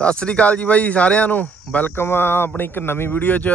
ਸਤਿ ਸ੍ਰੀ ਅਕਾਲ ਜੀ ਬਾਈ ਸਾਰਿਆਂ ਨੂੰ। ਵੈਲਕਮ ਆ ਆਪਣੀ ਇੱਕ ਨਵੀਂ ਵੀਡੀਓ 'ਚ।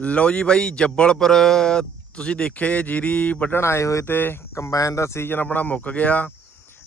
ਲਓ ਜੀ ਬਾਈ, ਜੱਬਲਪੁਰ, ਤੁਸੀਂ ਦੇਖੇ, ਜੀਰੀ ਵੱਢਣ ਆਏ ਹੋਏ ਤੇ ਕੰਬਾਈਨ ਦਾ ਸੀਜ਼ਨ ਆਪਣਾ ਮੁੱਕ ਗਿਆ।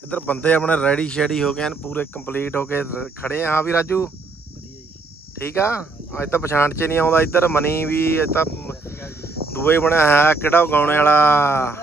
ਇੱਧਰ ਬੰਦੇ ਆਪਣੇ ਰੈਡੀ ਸ਼ੈਡੀ ਹੋ ਗਏ ਹਨ, ਪੂਰੇ ਕੰਪਲੀਟ ਹੋ ਕੇ ਖੜੇ ਆ। ਹਾਂ ਵੀ ਰਾਜੂ? ਠੀਕ ਆ? ਅੱਜ ਤਾਂ ਪਛਾਣ 'ਚ ਨਹੀਂ ਆਉਂਦਾ ਇੱਧਰ, ਮਨੀ ਵੀ ਇਹ ਤਾਂ ਦੂਏ ਬਣਿਆ ਹੈ ਕਿਹੜਾ ਉਗਾਉਣੇ ਵਾਲਾ?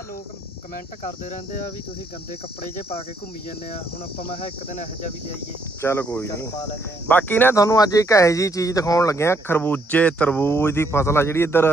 ਕਮੈਂਟ ਕਰਦੇ ਰਹਿੰਦੇ ਆ ਵੀ ਤੁਸੀਂ ਗੰਦੇ ਕੱਪੜੇ ਜੇ ਪਾ ਕੇ ਘੁੰਮੀ ਜਾਂਦੇ ਆ। ਹੁਣ ਆਪਾਂ ਮੈਂ ਕਿਹਾ ਇੱਕ ਦਿਨ ਇਹੋ ਜਿਹਾ ਵੀ ਲਿਆਈਏ ਚੱਲ ਕੋਈ ਚੱਲ ਨਹੀਂ ਪਾ ਲੈਂਦੇ ਆ। ਬਾਕੀ ਨਾ ਤੁਹਾਨੂੰ ਅੱਜ ਇੱਕ ਇਹੋ ਜੀ ਚੀਜ਼ ਦਿਖਾਉਣ ਲੱਗੇ ਆ ਖਰਬੂਜੇ ਤਰਬੂਜ ਦੀ ਫਸਲ ਆ ਜਿਹੜੀ ਇੱਧਰ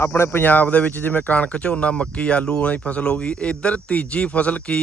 ਆਪਣੇ ਪੰਜਾਬ ਦੇ ਵਿੱਚ ਜਿਵੇਂ ਕਣਕ ਝੋਨਾ ਮੱਕੀ ਆਲੂ ਵਾਲੀ ਫਸਲ ਹੋ ਗਈ। ਇੱਧਰ ਤੀਜੀ ਫਸਲ ਕੀ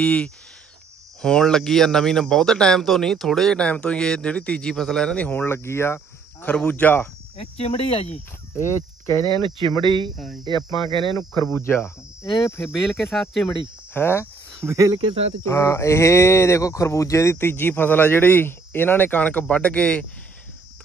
ਹੋਣ ਲੱਗੀ ਆ? ਨਵੀਂ ਨ ਬਹੁਤੇ ਟਾਈਮ ਤੋਂ ਨਹੀਂ ਥੋੜੇ ਜਿਹੇ ਟਾਈਮ ਤੋਂ ਹੀ ਇਹ ਜਿਹੜੀ ਤੀਜੀ ਫਸਲ ਆ ਇਹਨਾਂ ਦੀ ਹੋਣ ਲੱਗੀ ਆ। ਖਰਬੂਜਾ। ਇਹ ਚਿਮੜੀ ਆ ਜੀ। ਇਹ ਕਹਿੰਦੇ ਇਹਨੂੰ ਚਿਮੜੀ। ਇਹ ਆਪਾਂ ਕਹਿੰਦੇ ਇਹਨੂੰ ਖਰਬੂਜਾ। ਇਹ ਫਿਰ ਬੇਲ ਕੇ ਸਾਥ ਚਿਮੜੀ। ਹੈ? ਬੇਲ ਕੇ ਸਾਥ ਚਿਮੜੀ। ਹਾਂ ਇਹ ਦੇਖੋ ਖਰਬੂਜੇ ਦੀ ਤੀਜੀ ਫਸਲ ਆ ਜਿਹੜੀ। ਇਹਨਾਂ ਨੇ ਕਣਕ ਵੱਢ ਕੇ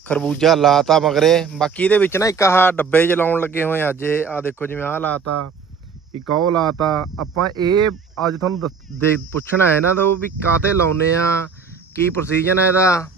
ਖਰਬੂਜਾ ਲਾਤਾ ਮਗਰੇ। ਬਾਕੀ ਇਹਦੇ ਵਿੱਚ ਨਾ ਇੱਕ ਆਹ ਡੱਬੇ ਚ ਲਾਉਣ ਲੱਗੇ ਹੋਏ ਅੱਜ। ਆ ਦੇਖੋ ਜਿਵੇਂ ਆਹ ਲਾਤਾ ਇੱਕ ਉਹ ਲਾਤਾ। ਆਪਾਂ ਇਹ ਅੱਜ ਤੁਹਾਨੂੰ ਦੱਸ- ਦੇ ਪੁੱਛਣਾ ਹੈ ਇਹਨਾਂ ਤੋਂ ਵੀ ਕਾਤੇ ਲਾਉਨੇ ਆ? ਕੀ ਪ੍ਰੋਸੀਜਰ ਹੈ ਇਹਦਾ?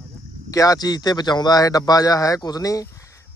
ਕਿਆ ਚੀਜ਼ ਤੇ ਬਚਾਉਂਦਾ ਇਹ ਡੱਬਾ ਜਾਂ ਹੈ ਕੁਝ ਨਹੀਂ?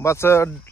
ਬਸ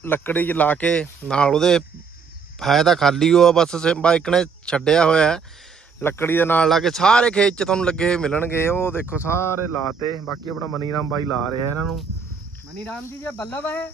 ਲੱਕੜੀ 'ਚ ਲਾ ਕੇ ਨਾਲ ਉਹਦੇ ਫਾਇਦਾ ਖਾਲੀ ਹੋਆ ਬਸ ਸਿੰਬਾ ਨੇ ਛੱਡਿਆ ਹੋਇਆ ਲੱਕੜੀ ਦੇ ਨਾਲ ਲਾ ਕੇ ਸਾਰੇ ਖੇਤ 'ਚ ਤੁਹਾਨੂੰ ਲੱਗੇ ਮਿਲਣਗੇ। ਉਹ ਦੇਖੋ ਸਾਰੇ ਲਾਤੇ। ਬਾਕੀ ਆਪਣਾ ਮਨੀ ਰਾਮ ਬਾਈ ਲਾ ਰਿਹਾ ਇਹਨਾਂ ਨੂੰ। ਮਨੀ ਰਾਮ ਜੀ ਜੇ ਬੱਲਬ ਹੈ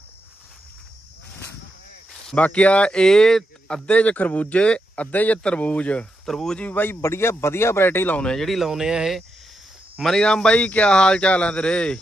ਬਾਕੀ ਆ ਇਹ ਅੱਧੇ ਜੇ ਖਰਬੂਜੇ ਅੱਧੇ ਜ ਤਰਬੂਜ। ਤਰਬੂਜ ਵੀ ਬਾਈ ਬੜੀਆ ਵਧੀਆ ਵੈਰਾਈਟੀ ਆ। ਜਿਹੜੀ ਲਾਉਨੇ ਆ ਇਹ। ਮਨੀ ਰਾਮ ਬਾਈ ਕੀ ਹਾਲ ਚਾਲ ਆ ਤੇਰੇ?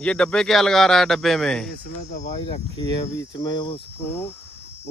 ये डब्बे क्या लगा रहा है डब्बे में? इसमें दवाई रखी है बीच में उसको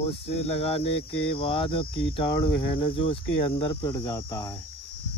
उससे लगाने के बाद कीटाणु है ना जो उसके अंदर पिट जाता है।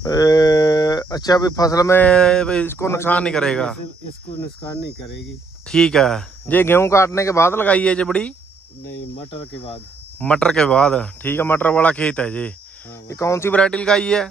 ए, अच्छा भी फ़सल में इसको नुकसान नहीं करेगा? इसको नुकसान नहीं करेगी। ठीक है। ये गेहूँ काटने के बाद लगाई है जबड़ी नहीं मटर के बाद। मटर के बाद। ठीक है मटर वाला खेत है जी। हाँ ये कौन सी वैरायटी लगाई है?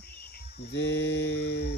ये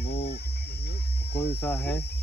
वो कौन सा है हैं?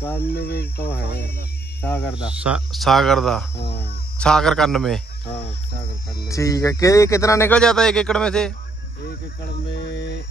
कानवे तो है सागर दा। सा, सागर दा। हाँ। सागर कन्न में। हाँ सागर कानवे ठीक है कि कितना निकल जाता है एक एकड़ में से? एक एकड़ में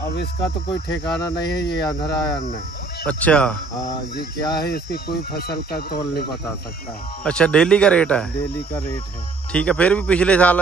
अब इसका तो कोई ठिकाना नहीं है ये अंधरा अन्न है। अच्छा। हाँ ये क्या है इसकी कोई फ़सल का तोल नहीं बता सकता। अच्छा डेली का रेट है? डेली का रेट है। ठीक है फिर भी पिछले साल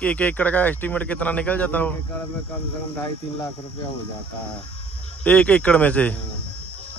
के एक एकड़ का एस्टीमेट कितना निकल जाता हो? एकड़ में कम से कम ढाई तीन लाख रुपया हो जाता है। एक एकड़ में से? हाँ।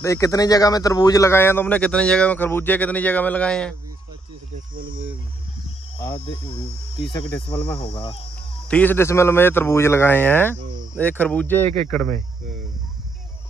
तो ये कितनी जगह में तरबूज लगाए हैं तुमने? कितनी जगह में खरबूजे कितनी जगह में लगाए हैं? बीस पच्चीस डेसिमल में तीस एक डेसिमल में होगा। तीस डिसमिल में तरबूज लगाए हैं। हाँ, एक खरबूजे एक एकड़ में। हाँ।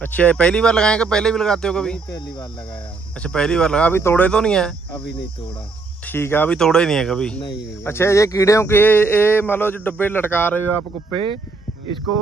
अच्छा ये पहली बार लगाए कि पहले भी लगाते हो कभी? पहली बार लगाया अच्छा पहली बार लगा। अभी तोड़े तो नहीं है? अभी नहीं तोड़ा। ठीक है अभी तोड़े नहीं है कभी? नहीं नहीं अच्छा ये कीड़े के ये मान लो जो डब्बे लटका रहे हो आप कुप्पे इसको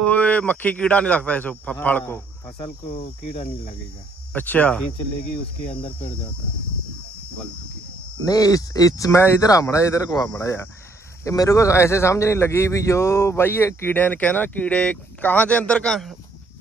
मक्खी कीड़ा नहीं लगता है फ- फल को? हाँ, फ़सल को कीड़ा नहीं लगेगा। अच्छा। खींच लेगी उसके अंदर पड़ जाता है बल्ब की। नहीं इस इस मैं इधर आ मड़ा इधर को आ मड़ा यार। ये मेरे को ऐसे समझ नहीं लगी भी जो भाई ये कीड़े ने कहना कीड़े कहाँ से अंदर का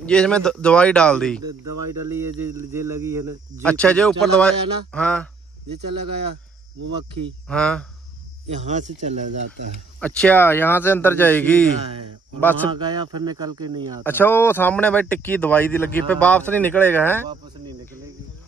ये इसमें दवाई डाल दी। दवाई डाली है जे, लगी है ना अच्छा ये ऊपर दवाई ना हाँ। ये चला गया मक्खी हाँ। यहाँ से चला जाता है। अच्छा यहाँ से अंदर जाएगी। बस। गया फिर निकल के नहीं आता। अच्छा वो सामने भाई टिक्की दवाई दी लगी पे हाँ। वापस नहीं निकलेगा है?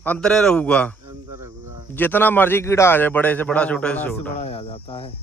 अंदर रहूगा। अंदर रहूगा। जितना मर्ज़ी कीड़ा आ जाए बड़े से बड़ा हाँ, छोटे से छोटा।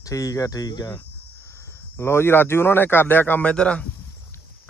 ठीक है ठीक है। लो जी राजू उन्होंने कर लिया काम इधर।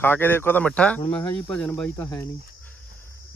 ਖਾ ਕੇ ਦੇਖੋ ਤਾਂ ਮਿੱਠਾ। ਹੁਣ ਮੈਂ ਕਿਹਾ ਜੀ ਭਜਨ ਬਾਈ ਤਾਂ ਹੈ ਨਹੀਂ।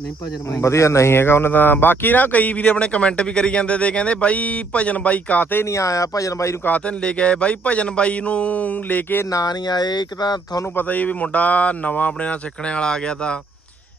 ਨਹੀਂ ਭਜਨ ਬਾਈ ਵਧੀਆ ਨਹੀਂ ਹੈਗਾ ਉਹਨੇ ਤਾਂ ਬਾਕੀ ਨਾ ਕਈ ਵੀਰੇ ਆਪਣੇ ਕਮੈਂਟ ਵੀ ਕਰੀ ਜਾਂਦੇ ਤੇ ਕਹਿੰਦੇ ਬਾਈ ਭਜਨ ਬਾਈ ਕਾਤੇ ਨਹੀਂ ਆਇਆ ਭਜਨ ਬਾਈ ਨੂੰ ਕਾਤੇ ਨਹੀਂ ਲੈ ਕੇ ਆਏ? ਬਾਈ ਭਜਨ ਬਾਈ ਨੂੰ ਲੈ ਕੇ ਨਾ ਨਹੀਂ ਆਏ ਇੱਕ ਤਾਂ ਤੁਹਾਨੂੰ ਪਤਾ ਹੀ ਵੀ ਮੁੰਡਾ ਨਵਾਂ ਆਪਣੇ ਨਾਲ ਸਿੱਖਣੇ ਵਾਲਾ ਆ ਗਿਆ ਤਾਂ।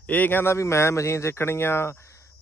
ਇਹ ਕਹਿੰਦਾ ਵੀ ਮੈਂ ਮਸ਼ੀਨ ਸਿੱਖਣੀ ਆ।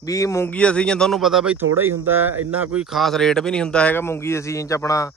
ਵੀ ਮੂੰਗੀ ਦਾ ਸੀਜ਼ਨ ਤੁਹਾਨੂੰ ਪਤਾ ਬਈ ਥੋੜਾ ਹੀ ਹੁੰਦਾ ਇੰਨਾ ਕੋਈ ਖਾਸ ਰੇਟ ਵੀ ਨਹੀਂ ਹੁੰਦਾ ਹੈਗਾ ਮੂੰਗੀ ਸੀਜ਼ਨ 'ਚ ਆਪਣਾ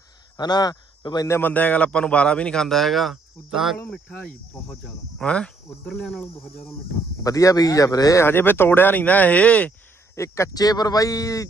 ਹਨਾ? ਤੇ ਬੰਦੇ ਬੰਦਿਆਂ ਗੱਲ ਆਪਾਂ ਨੂੰ ਬਾਰਾ ਵੀ ਨਹੀਂ ਖਾਂਦਾ ਹੈਗਾ। ਉਧਰ ਨਾਲੋਂ ਮਿੱਠਾ ਜੀ ਬਹੁਤ ਜ਼ਿਆਦਾ। ਹੈ? ਉਧਰ ਲਿਆਂ ਨਾਲੋਂ ਬਹੁਤ ਜ਼ਿਆਦਾ ਮਿੱਠਾ। ਵਧੀਆ ਬੀਜ ਆ ਵੀਰੇ ਹਜੇ ਫੇ ਤੋੜਿਆ ਨਹੀਂ ਨਾ ਇਹ। ਇਹ ਕੱਚੇ ਪਰ ਬਾਈ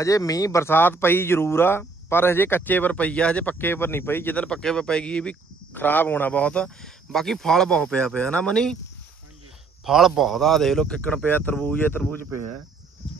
ਹਜੇ ਮੀਂਹ ਬਰਸਾਤ ਪਈ ਜ਼ਰੂਰ ਆ ਪਰ ਹਜੇ ਕੱਚੇ ਪਰ ਪਈ ਆ ਹਜੇ ਪੱਕੇ ਪਰ ਨਹੀਂ ਪਈ। ਜਿੱਦਣ ਪੱਕੇ ਪਰ ਪੈਗੀ ਇਹ ਵੀ ਖਰਾਬ ਹੋਣਾ ਬਹੁਤ। ਬਾਕੀ ਫਲ ਬਹੁਤ ਪਿਆ ਪਿਆ ਨਾ ਮਨੀ? ਫਲ ਬਹੁਤ ਆ ਦੇਖ ਲਓ ਕਿੱਕਣ ਪਿਆ ਤਰਬੂਜ ਇਹ ਤਰਬੂਜ ਪਿਆ।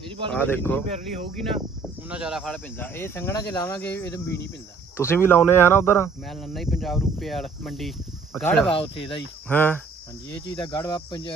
ਇਹਦੀ ਆਹ ਦੇਖੋ। ਪਿਆਰੀ ਹੋਊਗੀ ਨਾ ਉਹਨਾਂ ਜ਼ਿਆਦਾ ਫਲ ਪਿੰਦਾ। ਇਹ ਸੰਘਣਾ ਚ ਲਾਵਾਂਗੇ ਇਹਦੇ ਵੀ ਨਹੀਂ ਪਿੰਦਾ। ਤੁਸੀਂ ਵੀ ਲਾਉਨੇ ਆ ਨਾ ਉਧਰ? ਮੈਂ ਲੰਨਾ ਹੀ ਪੰਜਾਬ ਰੂਪੇ ਵਾਲ ਮੰਡੀ। ਗੜ ਵਾ ਉੱਥੇ ਦਾ ਜੀ। ਹਾਂ? ਹਾਂਜੀ ਇਹ ਚੀਜ਼ ਦਾ ਗੜ ਵਾ ਪੰਜ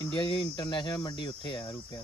ਇੰਡੀਆ ਦੀ ਇੰਟਰਨੈਸ਼ਨਲ ਮੰਡੀ ਉੱਥੇ ਆ ਰੁਪਿਆ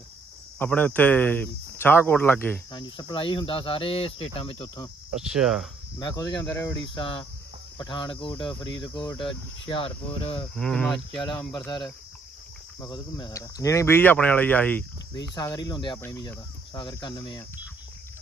ਆਪਣੇ ਉੱਤੇ ਸ਼ਾਹਕੋਟ ਲੱਗੇ? ਹਾਂਜੀ ਸਪਲਾਈ ਹੁੰਦਾ ਸਾਰੇ ਸਟੇਟਾਂ ਵਿੱਚ ਉੱਥੋਂ। ਅੱਛਾ। ਮੈਂ ਖੁਦ ਜਾਂਦਾ ਰਿਹਾ ਉੜੀਸਾ ਪਠਾਨਕੋਟ ਫਰੀਦਕੋਟ ਹੁਸ਼ਿਆਰਪੁਰ ਹੂੰ। ਹਿਮਾਚਲ ਅੰਮ੍ਰਿਤਸਰ। ਮੈਂ ਖੁਦ ਘੁੰਮਿਆ ਸਾਰਾ। ਨਹੀਂ ਨਹੀਂ ਬੀਜ ਆਪਣੇ ਵਾਲੇ ਹੀ ਆਹੀ। ਬੀਜ ਸਾਗਰ ਹੀ ਲਾਉਂਦੇ ਆਪਣੇ ਵੀ ਜ਼ਿਆਦਾ। ਸਾਗਰ 91 ਆ।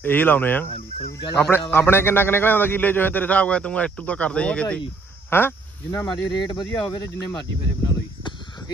ਇਹੀ ਲਾਉਨੇ ਆ। ਹਾਂਜੀ ਖਰਬੂਜਾ ਆਪਣੇ ਵਾ। ਆਪਣੇ ਕਿੰਨਾ ਕਿੰਨੇ ਹੁੰਦਾ ਕਿੱਲੇ ਜੋ ਹੈ ਤੇਰੇ ਹਿਸਾਬ ਹੋਇਆ ਤੂੰ ਐਟੂ ਤਾਂ ਕਰਦੇ ਹੀ ਬਹੁਤ ਆ ਕਿਤੇ ਜੀ। ਹੈ? ਜਿੰਨਾ ਮਰਜ਼ੀ ਰੇਟ ਵਧੀਆ ਹੋਵੇ ਤੇ ਜਿੰਨੇ ਮਰਜ਼ੀ ਪੈਸੇ ਬਣਾ ਲਓ ਜੀ।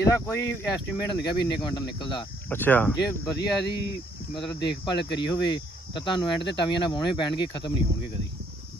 ਇਹਦਾ ਕੋਈ ਐਸਟੀਮੇਟ ਨਹੀਂ ਹੈਗਾ ਵੀ ਇੰਨੇ ਕੁਇੰਟਲ ਨਿਕਲਦਾ। ਅੱਛਾ। ਜੇ ਵਧੀਆ ਦੀ ਮਤਲਬ ਦੇਖਭਾਲ ਕਰੀ ਹੋਵੇ ਤਾਂ ਤੁਹਾਨੂੰ ਐਂਡ ਤੇ ਟਵੀਆਂ ਨਾਲ ਵਾਉਣੇ ਪੈਣਗੇ ਖਤਮ ਨਹੀਂ ਹੋਣਗੇ ਕਦੀ।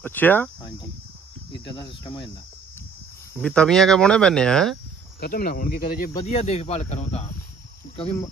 ਅੱਛਾ। ਹਾਂਜੀ। ਇਦਾਂ ਦਾ ਸਿਸਟਮ ਹੋ ਜਾਂਦਾ। ਵੀ ਤਵੀਆਂ ਕੇ ਬੋਣੇ ਪੈਨੇ ਆ ਹੈਂ? ਖਤਮ ਨਾ ਹੋਣਗੇ ਕਦੇ। ਜੇ ਵਧੀਆ ਦੇਖਭਾਲ ਕਰੋ ਤਾਂ। ਕਿਉਂਕਿ ਮ-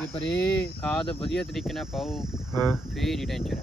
ਜੇ ਪਰੇ ਖਾਦ ਵਧੀਆ ਤਰੀਕੇ ਨਾਲ ਪਾਓ ਹਾਂ। ਫੇਰ ਨਹੀਂ ਟੈਨਸ਼ਨ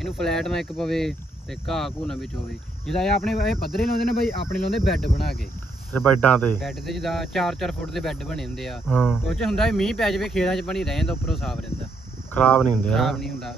ਇਹਨੂੰ ਫਲੈਟ ਨਾ ਇੱਕ ਪਵੇ ਤੇ ਘਾਹ ਘੂ ਨਾ ਵਿੱਚ ਹੋਵੇ। ਜਿਹਦਾ ਇਹ ਆਪਣੇ ਇਹ ਪੱਧਰੇ ਲਾਉਂਦੇ ਨੇ ਬਾਈ ਆਪਣੇ ਲਾਉਂਦੇ ਬੈੱਡ ਬਣਾ ਕੇ। ਤੇ ਬੈਡਾਂ ਤੇ। ਬੈੱਡ ਤੇ ਜਿੱਦਾਂ 4-4 ਫੁੱਟ ਦੇ ਬੈੱਡ ਬਣੇ ਹੁੰਦੇ ਆ। ਹਾਂ। ਉਹ ਚ ਹੁੰਦਾ ਵੀ ਮੀਂਹ ਪੈ ਜਾਵੇ ਖੇਤਾਂ 'ਚ ਪਾਣੀ ਰਹਿ ਜਾਂਦਾ ਉੱਪਰੋਂ ਸਾਫ਼ ਰਹਿੰਦਾ। ਖਰਾਬ ਨਹੀਂ ਹੁੰਦੇ ਖਰਾਬ ਨਹੀਂ ਹੁੰਦਾ।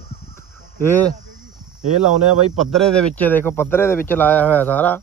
ਇਹ ਇਹ ਲਾਉਨੇ ਆ ਬਾਈ ਪੱਧਰੇ ਦੇ ਵਿੱਚ ਦੇਖੋ ਪੱਧਰੇ ਦੇ ਵਿੱਚ ਲਾਇਆ ਹੋਇਆ ਸਾਰਾ।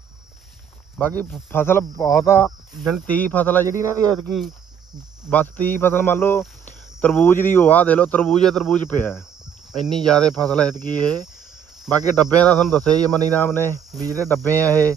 ਬਾਕੀ ਫਸਲ ਬਹੁਤ ਆ। ਜਨ 30 ਫਸਲ ਆ ਜਿਹੜੀ ਇਹਨਾਂ ਦੀ ਐਤਕੀ ਬਸ 30 ਫਸਲ ਮੰਨ ਲਓ ਤਰਬੂਜ ਦੀ ਉਹ ਆ ਦੇ ਲਓ ਤਰਬੂਜੇ ਤਰਬੂਜ ਪਿਆ ਹੈ। ਇੰਨੀ ਜ਼ਿਆਦਾ ਫਸਲ ਐਤਕੀ ਇਹ। ਬਾਕੀ ਡੱਬਿਆਂ ਦਾ ਤੁਹਾਨੂੰ ਦੱਸਿਆ ਹੀ ਹੈ ਮਨੀ ਰਾਮ ਨੇ ਵੀ ਜਿਹੜੇ ਡੱਬੇ ਆ ਇਹ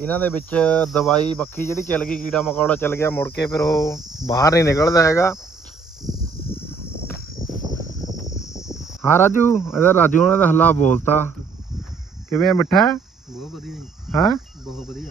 ਇਹਨਾਂ ਦੇ ਵਿੱਚ ਦਵਾਈ ਮੱਖੀ ਜਿਹੜੀ ਚੱਲ ਗਈ ਕੀੜਾ ਮਕੌੜਾ ਚੱਲ ਗਿਆ ਮੁੜ ਕੇ ਫਿਰ ਉਹ ਬਾਹਰ ਨਹੀਂ ਨਿਕਲਦਾ ਹੈਗਾ। ਹਾਂ ਰਾਜੂ ਇਹਦਾ ਰਾਜੂ ਨੇ ਤਾਂ ਹੱਲਾ ਬੋਲਤਾ। ਕਿਵੇਂ ਮਿੱਠਾ? ਬਹੁਤ ਵਧੀਆ ਹਾਂ? ਬਹੁਤ ਵਧੀਆ।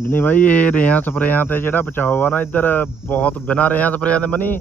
ਨਹੀਂ ਬਾਈ ਇਹ ਰੇਹਾਂ ਸਪਰੇਆਂ ਤੇ ਜਿਹੜਾ ਬਚਾਓ ਆ ਨਾ ਇੱਧਰ ਬਹੁਤ ਬਿਨਾਂ ਰੇਹਾਂ ਸਪਰੇਆਂ ਦੇ ਮਨੀ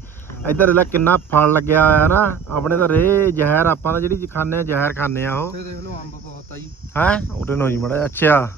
ਇੱਧਰ ਇਹਦਾ ਕਿੰਨਾ ਫਲ ਲੱਗਿਆ ਹੋਇਆ ਨਾ ਆਪਣੇ ਤਾਂ ਰੇ ਜ਼ਹਿਰ ਆਪਾਂ ਤਾਂ ਜਿਹੜੀ ਖਾਂਦੇ ਆ ਜ਼ਹਿਰ ਖਾਂਦੇ ਆ ਉਹ। ਤੇ ਦੇਖ ਲਓ ਅੰਬ ਬਹੁਤ ਆ ਜੀ। ਹੈ? ਉਹਦੇ ਨੂੰ ਜੀ ਮੜਾ ਅੱਛਾ।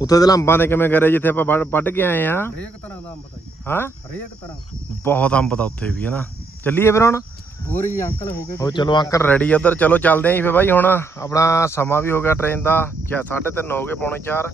ਉੱਥੇ ਦੇ ਅੰਬਾਂ ਦੇ ਕਿਵੇਂ ਕਰੇ ਜਿੱਥੇ ਆਪਾਂ ਵੱਢ- ਕੇ ਆਏ ਆ ਹਰੇਕ ਤਰ੍ਹਾਂ ਦਾ ਅੰਬ ਤਾਂ ਜੀ। ਹਾਂ? ਹਰੇਕ ਤਰ੍ਹਾਂ। ਬਹੁਤ ਅੰਬ ਤਾਂ ਉੱਥੇ ਵੀ ਹੈ ਨਾ। ਚੱਲੀਏ ਫਿਰ ਹੁਣ। ਹੋਰ ਜੀ ਅੰਕਲ ਹੋ ਗਏ ਉਹ ਚਲੋ ਅੰਕਲ ਰੈਡੀ ਉਧਰ। ਚਲੋ ਚੱਲਦੇ ਆਂ ਜੀ ਫੇ ਬਾਈ ਹੁਣ। ਆਪਣਾ ਸਮਾਂ ਵੀ ਹੋ ਗਿਆ ਟ੍ਰੇਨ ਦਾ। ਕਿਆ 3:30 ਹੋ ਗਏ ਪੌਣੇ 4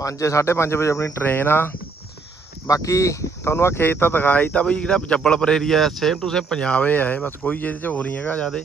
5 5:30 ਵਜੇ ਆਪਣੀ ਟ੍ਰੇਨ ਆ। ਬਾਕੀ ਤੁਹਾਨੂੰ ਆ ਖੇਤ ਤਾਂ ਦਿਖਾਈ ਤਾਂ ਬਈ ਜਿਹੜਾ Jabalpur area same to same Punjab ਇਹ ਹੈ, ਬਸ ਕੋਈ ਇਹਦੇ ਚ ਹੋ ਨਹੀਂ ਹੈਗਾ ਜਿਆਦੇ।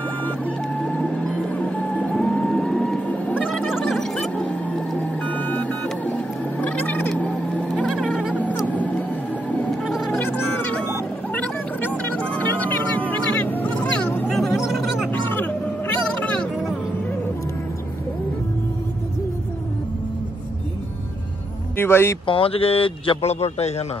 ਜੀ ਬਾਈ, ਪਹੁੰਚ ਗਏ Jabalpur station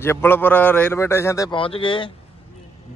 Jabalpur railway station ਤੇ ਪਹੁੰਚ ਗਏ।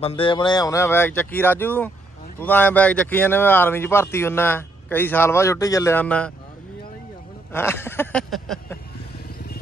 ਬੰਦੇ ਆਪਣੇ ਆਉਣੇ ਆ ਬੈਗ ਚੱਕੀ, ਰਾਜੂ। ਤੂੰ ਤਾਂ ਐ ਬੈਗ ਚੱਕੀ ਜਾਂਦੇ ਮੈਂ ਆਰਮੀ 'ਚ ਭਰਤੀ ਹੁੰਨਾ ਕਈ ਸਾਲ ਬਾਅਦ ਛੁੱਟੀ ਚੱਲਿਆ ਹੁੰਨਾ ਆਰਮੀ ਵਾਲਾ ਹੀ। ਆ ਹੁਣ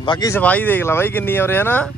ਬਾਕੀ ਸਫ਼ਾਈ ਦੇਖ ਲੈ ਬਾਈ, ਕਿੰਨੀ ਹੋ ਰਹੀ ਹੈ ਨਾ।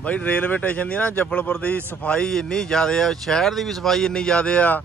ਬਾਈ, ਰੇਲਵੇ ਸਟੇਸ਼ਨ ਦੀ ਨਾ ਜੱਬਲਪੁਰ ਦੀ ਸਫ਼ਾਈ ਇੰਨੀ ਜ਼ਿਆਦਾ ਆ, ਸ਼ਹਿਰ ਦੀ ਵੀ ਸਫ਼ਾਈ ਇੰਨੀ ਜ਼ਿਆਦਾ ਆ।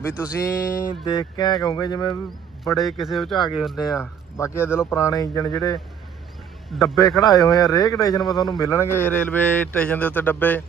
ਵੀ ਤੁਸੀਂ ਦੇਖ ਕੇ ਕਹੋਗੇ ਜਿਵੇਂ ਵੀ ਬੜੇ ਕਿਸੇ ਵਿੱਚ ਆ ਗਏ ਹੁੰਦੇ ਆ। ਬਾਕੀ ਇਹ ਦੇ ਲੋ ਪੁਰਾਣੇ ਇੰਜਨ ਜਿਹੜੇ ਡੱਬੇ ਖੜਾਏ ਹੋਏ ਆ ਰੇਕ ਸਟੇਸ਼ਨ 'ਤੇ ਤੁਹਾਨੂੰ ਮਿਲਣਗੇ ਰੇਲਵੇ ਸਟੇਸ਼ਨ ਦੇ ਉੱਤੇ ਡੱਬੇ।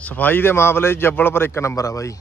ਸਫ਼ਾਈ ਦੇ ਮਾਮਲੇ 'ਚ ਜੱਬਲਪੁਰ ਇੱਕ ਨੰਬਰ ਆ ਬਾਈ।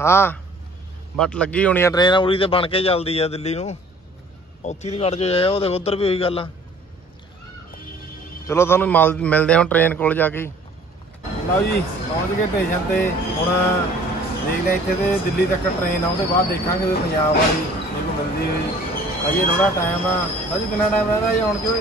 ਹਾਂ ਬਟ ਲੱਗੀ ਹੋਣੀ ਆ ਟ੍ਰੇਨ ਉਰੀ ਤੇ ਬਣ ਕੇ ਚੱਲਦੀ ਆ ਦਿੱਲੀ ਨੂੰ। ਉੱਥੇ ਦੀ ਕੱਢ ਜੋ ਜਾਇਆ ਉਹ ਉਧਰ ਵੀ ਹੋਈ ਗੱਲ ਆ। ਚਲੋ ਤੁਹਾਨੂੰ ਮਲ- ਮਿਲਦੇ ਹਾਂ ਹੁਣ ਟ੍ਰੇਨ ਕੋਲ ਜਾ ਕੇ। ਹੀ। ਲਓ ਜੀ, ਪਹੁੰਚ ਗਏ ਸਟੇਸ਼ਨ ਤੇ। ਹੁਣ ਦੇਖਦੇ ਇੱਥੇ ਤੇ ਦਿੱਲੀ ਤੱਕ ਟ੍ਰੇਨ ਆ, ਉਹਦੇ ਬਾਅਦ ਦੇਖਾਂਗੇ ਵੀ ਪੰਜਾਬ ਵਾਲੀ ਜੇ ਕੋਈ ਮਿਲਦੀ ਹੋਈ। ਅਜੇ ਥੋੜਾ ਟਾਈਮ ਆ। ਅਜੇ ਕਿੰਨਾ ਟਾਈਮ ਰਹਿੰਦਾ ਜੀ ਆਉਣ ਚ ਓਏ?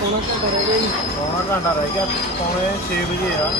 ਪੌਣਾ ਘੰਟਾ ਰਹਿ ਗਿਆ ਜੀ ਪੌਣਾ ਘੰਟਾ ਰਹਿ ਗਿਆ ਪੌਣੇ 6 ਵਜੇ ਆ।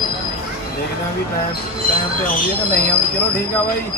ਦੇਖਦੇ ਹਾਂ ਵੀ ਟਾਈਮ ਟਾਈਮ ਤੇ ਆਉਂਦੀ ਹੈ ਕਿ ਨਹੀਂ ਆਉਂਦੀ। ਚਲੋ ਠੀਕ ਆ ਬਾਈ।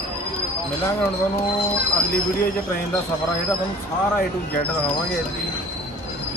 ਮਿਲਾਂਗੇ ਹੁਣ ਤੁਹਾਨੂੰ ਅਗਲੀ ਵੀਡੀਓ 'ਚ ਟ੍ਰੇਨ ਦਾ ਸਫ਼ਰ ਆ ਜਿਹੜਾ। ਤੁਹਾਨੂੰ ਸਾਰਾ A to Z ਦਿਖਾਵਾਂਗੇ ਇਸਦੀ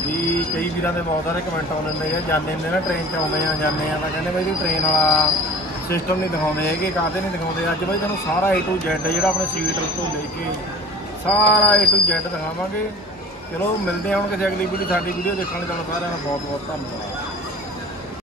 ਵੀ। ਕਈ ਵੀਰਾਂ ਦੇ ਬਹੁਤ ਸਾਰੇ ਕਮੈਂਟ ਆਉਂਦੇ ਹੁੰਦੇ ਆ, ਜਾਂਦੇ ਹੁੰਦੇ ਨਾ ਟ੍ਰੇਨ 'ਚ ਆਉਂਦੇ ਆ, ਜਾਂਦੇ ਆ। ਤਾਂ ਕਹਿੰਦੇ ਬਾਈ ਜੀ ਟ੍ਰੇਨ ਵਾਲਾ ਸਿਸਟਮ ਨਹੀਂ ਦਿਖਾਉਂਦੇ ਹੈਗੇ, ਕਾਹਦੇ ਨਹੀਂ ਦਿਖਾਉਂਦੇ। ਅੱਜ ਬਾਈ ਤੁਹਾਨੂੰ ਸਾਰਾ A to Z ਜਿਹੜਾ ਆਪਣੇ ਸੀਟ ਤੋਂ ਲੈ ਕੇ ਸਾਰਾ A to Z ਦਿਖਾਵਾਂਗੇ। ਚਲੋ, ਮਿਲਦੇ ਹਾਂ ਹੁਣ ਕਿਸੇ ਅਗਲੀ ਵੀਡੀਓ ਸਾਡੀ ਵੀਡੀਓ ਦੇਖਣ ਲਈ ਤੁਹਾਨੂੰ ਸਾਰਿਆਂ ਦਾ ਬਹੁਤ ਬਹੁਤ ਧੰਨਵਾਦ।